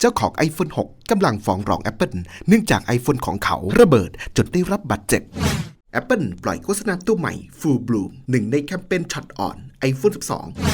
เจ้าของ iPhone 6กำลังฟ้องร้อง Apple เนื่องจาก iPhone ของเขาระเบิดจนได้รับบาดเจ็บ Apple ปล่อยโฆษณาตัวใหม่ Full Bloom หนึ่งในแคมเปญช็อตอ่อน iPhone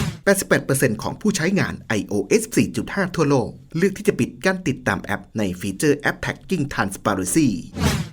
12 88%ของผู้ใช้งาน iOS 4.5 ทั่วโลก เลือกที่จะปิดการติดตามแอปในฟีเจอร์ App Tagging Transparency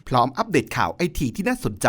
พร้อมอัปเดตข่าวไอทีที่น่าสนใจ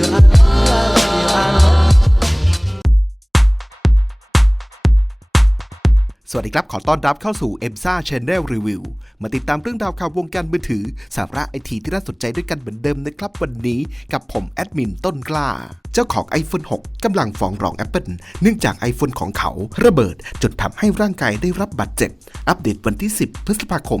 สวัสดีครับ ขอต้อนรับเข้าสู่ e m s a Channel Review มาติดตามเรื่องราวข่าววงการมือถือ สาระไอทีที่น่าสนใจด้วยกันเหมือนเดิมนะครับ วันนี้กับผมแอดมินต้นกล้า เจ้าของ iPhone 6 กำลังฟ้องร้อง Apple เนื่องจาก iPhone ของเขาระเบิดจนทำให้ร่างกายได้รับบาดเจ็บ อัปเดตวันที่ 10 พฤษภาคม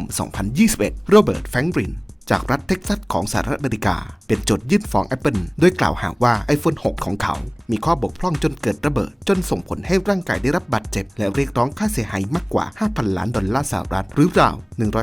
2021โรเบิร์ตแฟรงริน จากรัฐเท็กซัสของสหรัฐอเมริกา เป็นโจทยื่นฟ้อง Apple โดยกล่าวหาว่า iPhone 6 ของเขา มีข้อบกพร่องจนเกิดระเบิด จนส่งผลให้ร่างกายได้รับบาดเจ็บ และเรียกร้องค่าเสียหายมากกว่า 5,000 ล้านดอลลาร์สหรัฐ หรือราว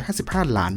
155 ล้าน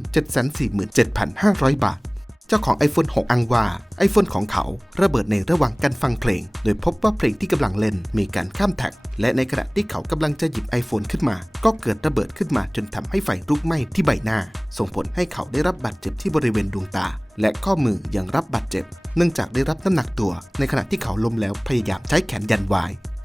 747,500 บาท จ้าของ iPhone 6อ้างว่า iPhone ของเขาระเบิดในระหว่างการฟังเพลง โดยพบว่าเพลงที่กำลังเล่นมีการข้ามแท็ก และในขณะที่เขากำลังจะหยิบ iPhone ขึ้นมา ก็เกิดระเบิดขึ้นมาจนทำให้ไฟลุกไหม้ที่ใบหน้า ส่งผลให้เขาได้รับบาดเจ็บที่บริเวณดวงตา และข้อมือยังรับบาดเจ็บ เนื่องจากได้รับน้ำหนักตัว ในขณะที่เขาล้มแล้วพยายามใช้แขนยันไว้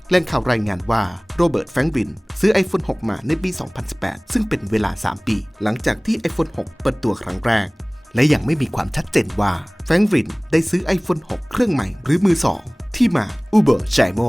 แหล่งข่าวรายงานว่าโรเบิร์ตแฟรงบินซื้อ iPhone 6 มาในปี 2018 ซึ่งเป็นเวลา 3 ปี หลังจากที่ iPhone 6 เปิดตัวครั้งแรก และยังไม่มีความชัดเจนว่าแฟรงรินได้ซื้อ iPhone 6 เครื่องใหม่หรือมือ2ที่มา Uber c h i m o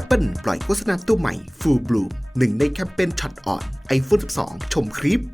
Apple ปล่อยโฆษณาตัวใหม่ Full Bloom หนึ่งในแคมเปญช็อตอ่อน iPhone 12 ชมคลิป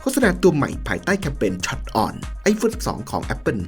โฆษณาตัวใหม่ภายใต้แคมเปญช็อตอ่อน iPhone 12 ของ Apple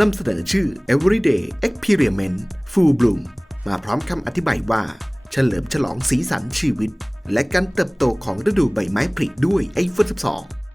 นำเสนอชื่อ Everyday Experiment Full Bloom มาพร้อมคำอธิบายว่า เฉลิมฉลองสีสันชีวิต และการเติบโตของฤดูใบไม้ผลิด้วย iPhone 12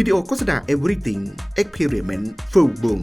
วิดีโอโฆษณา Everything Experiment Full Bloom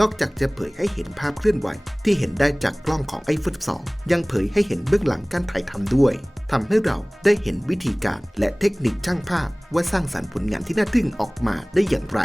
นอกจากจะเผยให้เห็นภาพเคลื่อนไหว ที่เห็นได้จากกล้องของ iPhone 12 ยังเผยให้เห็นเบื้องหลังการถ่ายทำด้วยทำให้เราได้เห็นวิธีการและเทคนิคช่างภาพ ว่าสร้างสรรค์ผลงานที่น่าทึ่งออกมาได้อย่างไร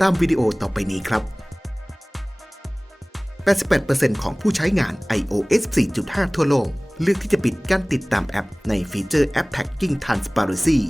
ตามวิดีโอต่อไปนี้ครับ 88%ของผู้ใช้งาน iOS 4.5 ทั่วโลก เลือกที่จะปิดการติดตามแอปในฟีเจอร์ App Tagging Transparency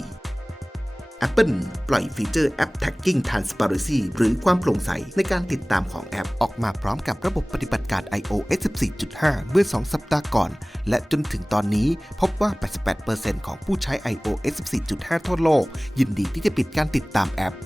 Apple ปล่อยฟีเจอร์ App Tagging Transparency หรือความโปร่งใสในการติดตามของแอปออกมาพร้อมกับระบบปฏิบัติการ iOS 14.5 เมื่อ 2 สัปดาห์ก่อน และจนถึงตอนนี้พบว่า 88%ของผู้ใช้ iOS 14.5 ทั่วโลก ยินดีที่จะปิดการติดตามแอป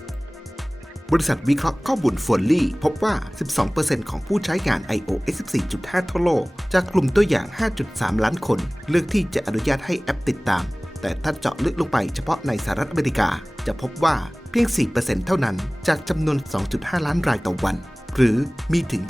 บริษัทวิเคราะห์ข้อมูลฟอลลี่พบว่า 12%ของผู้ใช้งาน iOS 14.5 ทั่วโลก จากกลุ่มตัวอย่าง 5.3 ล้านคน เลือกที่จะอนุญาตให้แอปติดตาม แต่ถ้าเจาะลึกลงไปเฉพาะในสหรัฐอเมริกา จะพบว่าเพียง 4%เท่านั้นจากจำนวน 2.5 ล้านรายต่อวัน หรือมีถึง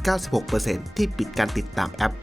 96%ที่ปิดการติดตามแอป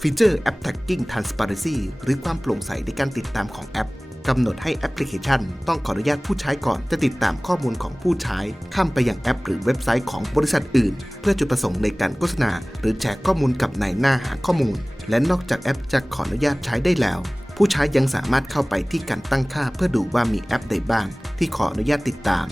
ฟีเจอร์ App Tagging Transparency หรือความโปร่งใสในการติดตามของแอปกำหนดให้แอปพลิเคชัน ต้องขออนุญาตผู้ใช้ก่อนจะติดตามข้อมูลของผู้ใช้ ข้ามไปยังแอปหรือเว็บไซต์ของบริษัทอื่น เพื่อจุดประสงค์ในการโฆษณา หรือแชร์ข้อมูลกับนายหน้าหาข้อมูล และนอกจากแอปจะขออนุญาตใช้ได้แล้ว ผู้ใช้ยังสามารถเข้าไปที่การตั้งค่าเพื่อดูว่ามีแอปใดบ้าง ที่ขออนุญาตติดตาม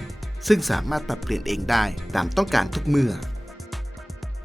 ซึ่งสามารถปรับเปลี่ยนเองได้ตามต้องการทุกเมื่อ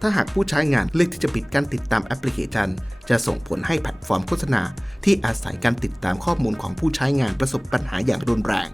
ถ้าหากผู้ใช้งานเลือกที่จะปิดการติดตามแอปพลิเคชัน จะส่งผลให้แพลตฟอร์มโฆษณา ที่อาศัยการติดตามข้อมูลของผู้ใช้งานประสบปัญหาอย่างรุนแรง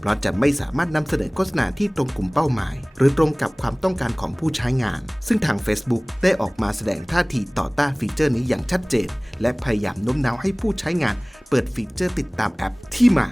เพราะจะไม่สามารถนำเสนอโฆษณาที่ตรงกลุ่มเป้าหมาย หรือตรงกับความต้องการของผู้ใช้งาน ซึ่งทาง Facebook ได้ออกมาแสดงท่าทีต่อต้านฟีเจอร์นี้อย่างชัดเจน และพยายามโน้มน้าวให้ผู้ใช้งาน เปิดฟีเจอร์ติดตามแอปที่มา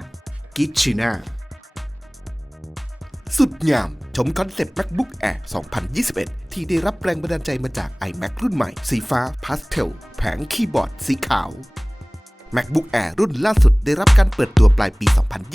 g i t c h i n a สุดงาม ชมคอนเซ็ปต์ MacBook Air 2021 ที่ได้รับแรงบันดาลใจมาจาก iMac รุ่นใหม่ สีฟ้าพาสเทล แผงคีย์บอร์ดสีขาว MacBook Air รุ่นล่าสุดได้รับการเปิดตัวปลายปี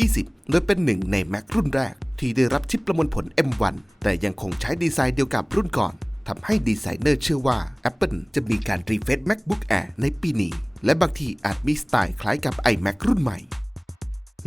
2020 โดยเป็นหนึ่งใน Mac รุ่นแรก ที่ได้รับชิปประมวลผล M1 แต่ยังคงใช้ดีไซน์เดียวกับรุ่นก่อนทำให้ดีไซเนอร์เชื่อว่า Apple จะมีการรีเฟซ MacBook Air ในปีนี้ และบางทีอาจมีสไตล์คล้ายกับ iMac รุ่นใหม่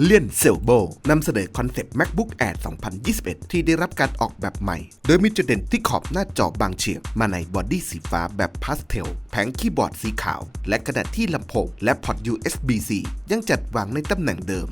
เลียนเซลโบนำเสนอคอนเซปต์ MacBook Air 2021 ที่ได้รับการออกแบบใหม่ โดยมีจุดเด่นที่ขอบหน้าจอบางเฉียงมาในบอดี้สีฟ้าแบบพาสเทล แผงคีย์บอร์ดสีขาว และกระดาษที่ลำโพงและพอร์ต USB-C ยังจัดวางในตำแหน่งเดิม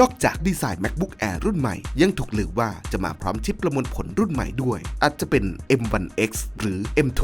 นอกจากดีไซน์ MacBook Air รุ่นใหม่ ยังถูกลือว่าจะมาพร้อมชิปประมวลผลรุ่นใหม่ด้วย อาจจะเป็น M1X หรือ M2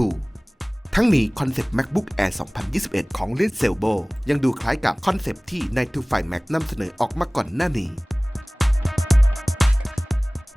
ทั้งนี้คอนเซปต์ MacBook Air 2021 ของ l e d s e l b o ยังดูคล้ายกับคอนเซปต์ที่ n i to Find Mac นำเสนอออกมาก่อนหน้านี้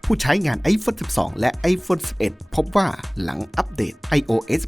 ผู้ใช้งาน iPhone 12 และ iPhone 11 พบว่าหลังอัปเดต iOS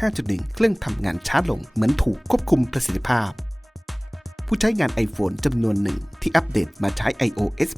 4.5.1 เครื่องทำงานช้าลงเหมือนถูกควบคุมประสิทธิภาพ ผู้ใช้งาน iPhone จำนวนหนึ่ง ที่อัปเดตมาใช้ iOS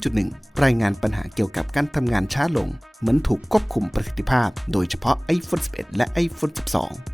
4.5.1 รายงานปัญหาเกี่ยวกับการทำงานช้าลง เหมือนถูกควบคุมประสิทธิภาพ โดยเฉพาะ iPhone 11 และ iPhone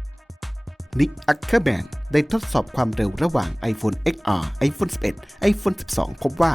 12นิกอัคเคอร์แมนได้ทดสอบความเร็วระหว่าง iPhone XR iPhone 11 iPhone 12 พบว่า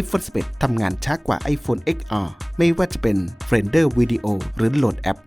iPhone 11 ทำงานช้ากว่า iPhone XR ไม่ว่าจะเป็น Render Video หรือโหลดแอป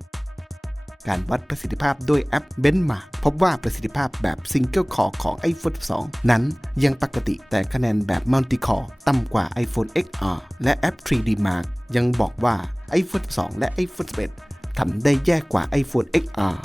การวัดประสิทธิภาพด้วยแอป Benchmark พบว่าประสิทธิภาพแบบ Single Core ของ iPhone 12 นั้นยังปกติแต่คะแนนแบบ Multi Core ต่ำกว่า iPhone XR และแอป 3D Mark ยังบอกว่า iPhone 12 และ iPhone 11 ทำได้แย่กว่า iPhone XR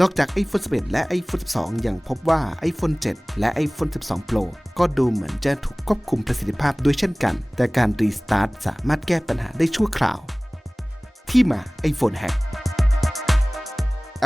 นอกจาก iPhone 11 และ iPhone 12 ยังพบว่า iPhone 7 และ iPhone 12 Pro ก็ดูเหมือนจะถูกควบคุมประสิทธิภาพด้วยเช่นกัน แต่การรีสตาร์ทสามารถแก้ปัญหาได้ชั่วคราว ที่มา iPhone Hack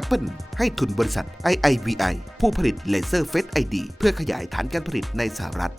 Apple ให้ทุนบริษัท IIVI ผู้ผลิตเลเซอร์เฟสไอดีเพื่อขยายฐานการผลิตในสหรัฐ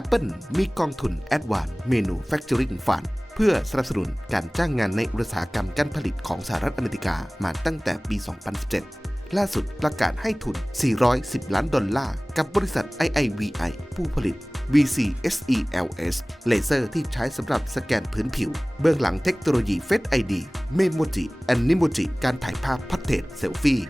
Apple มีกองทุน Advanced Manufacturing Fund เพื่อสนับสนุนการจ้างงานในอุตสาหกรรมการผลิตของสหรัฐอเมริกามาตั้งแต่ปี 2017 ล่าสุดประกาศให้ทุน 410 ล้านดอลลาร์ กับบริษัท IIVI ผู้ผลิต VCSELS เลเซอร์ที่ใช้สำหรับสแกนพื้นผิว เบื้องหลังเทคโนโลยี Face ID Memoji Animoji การถ่ายภาพพัดเทจเซลฟี่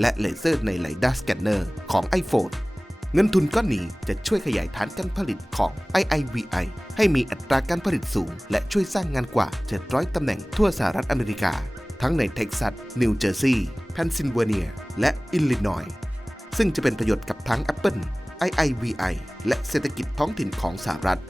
และเลเซอร์ในไลด้าสแกนเนอร์ของ iPhone เงินทุนก้อนนี้จะช่วยขยายฐานการผลิตของ IIVI ให้มีอัตราการผลิตสูง และช่วยสร้างงานกว่า 700 ตำแหน่งทั่วสหรัฐอเมริกา ทั้งในเท็กซัส นิวเจอร์ซีย์ เพนซิลเวเนียและอิลลินอยซึ่งจะเป็นประโยชน์กับทั้ง Apple IIVI และเศรษฐกิจท้องถิ่นของสหรัฐ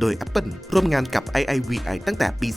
โดย Apple ร่วมงานกับ IIVI ตั้งแต่ปี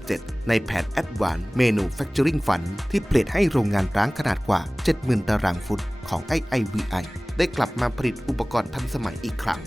2017 ในแผน Advanced Manufacturing Fund ที่เปลี่ยนให้โรงงานร้างขนาดกว่า 70,000 ตารางฟุตของ IIVI ได้กลับมาผลิตอุปกรณ์ทันสมัยอีกครั้ง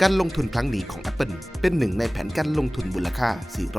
การลงทุนครั้งนี้ของ Apple เป็นหนึ่งในแผนการลงทุนมูลค่า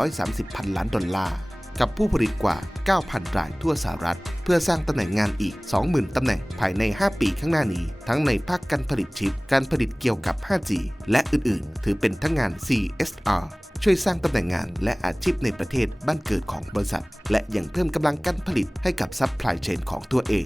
430 พันล้านดอลลาร์ กับผู้ผลิตกว่า 9,000 รายทั่วสหรัฐ เพื่อสร้างตำแหน่งงานอีก 20,000 ตำแหน่งภายใน 5 ปีข้างหน้านี้ ทั้งในภาคการผลิตชิป การผลิตเกี่ยวกับ 5G และอื่น ๆ ถือเป็นทั้งงาน CSR ช่วยสร้างตำแหน่งงานและอาชีพในประเทศบ้านเกิดของบริษัท และยังเพิ่มกำลังการผลิตให้กับซัพพลายเชนของตัวเอง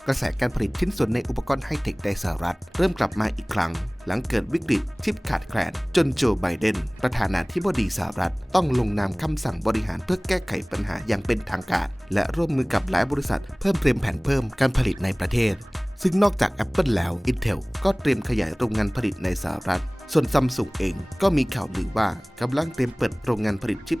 กระแสการผลิตชิ้นส่วนในอุปกรณ์ไฮเทคในสหรัฐ เริ่มกลับมาอีกครั้ง หลังเกิดวิกฤตชิปขาดแคลน จนโจไบเดน ประธานาธิบดีสหรัฐ ต้องลงนามคำสั่งบริหารเพื่อแก้ไขปัญหาอย่างเป็นทางการ และร่วมมือกับหลายบริษัทเพิ่มเตรียมแผนเพิ่มการผลิตในประเทศ ซึ่งนอกจาก Apple แล้ว Intel ก็เตรียมขยายโรงงานผลิตในสหรัฐส่วนซัมซุงเองก็มีข่าวลือว่ากำลังเตรียมเปิดโรงงานผลิตชิป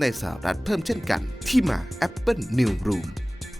ในสหรัฐเพิ่มเช่นกัน ที่มา Apple New Room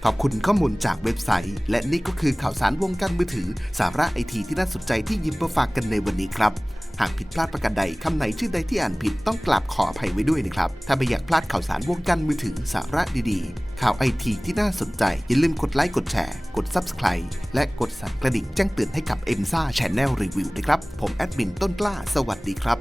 ขอบคุณข้อมูลจากเว็บไซต์ และนี่ก็คือข่าวสารวงการมือถือ สาระไอทีที่น่าสนใจที่ยิบมาฝากกันในวันนี้ครับ หากผิดพลาดประการใดคำไหนชื่อใดที่อ่านผิดต้องกราบขออภัยไว้ด้วยนะครับ ถ้าไม่อยากพลาดข่าวสารวงการมือถือสาระดีๆ ข่าวไอทีที่น่าสนใจ อย่าลืมกดไลค์กดแชร์ กด Subscribe และกดสั่นกระดิ่งแจ้งเตือนให้กับ e m s a Channel Review นะครับ ผมแอดมินต้นกล้า สวัสดีครับ